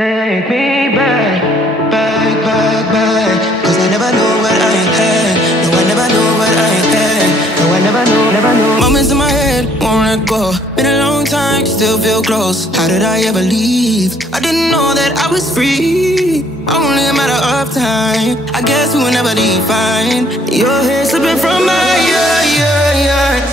Take me back, back, back, back. Cause I never know what I had. No, I never know what I had. No, I never know, never know. Moments in my head, won't let go. Been a long time, still feel close. How did I ever leave? I didn't know that I was free. Only a matter of time. I guess we will never define. Your hair slipping from my yeah, yeah, yeah.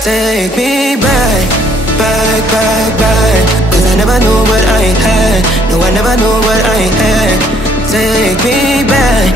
Take me back, back, back, back. Never know what I had. No, I never know what I had. Take me back,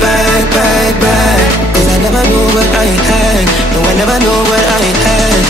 back, back, back. Cause I never know what I had. No, I never know what I had.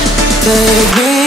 Take me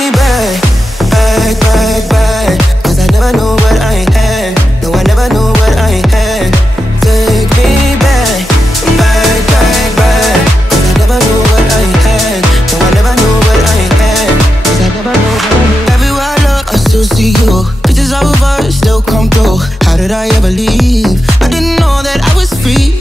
I? I didn't know that I was free.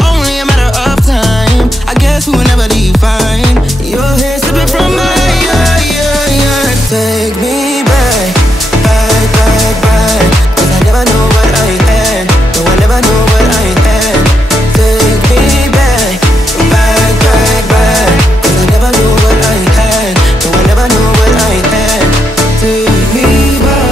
Only a matter of time. I guess we will never define. Your hair slipping from my yeah, yeah, yeah. Take me back, back, back, back. Cause I never know what I had. No, I never know what I had.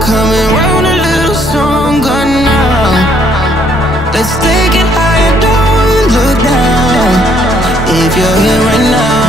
coming round a little stronger now. Let's take it higher, don't look down. If you're here right now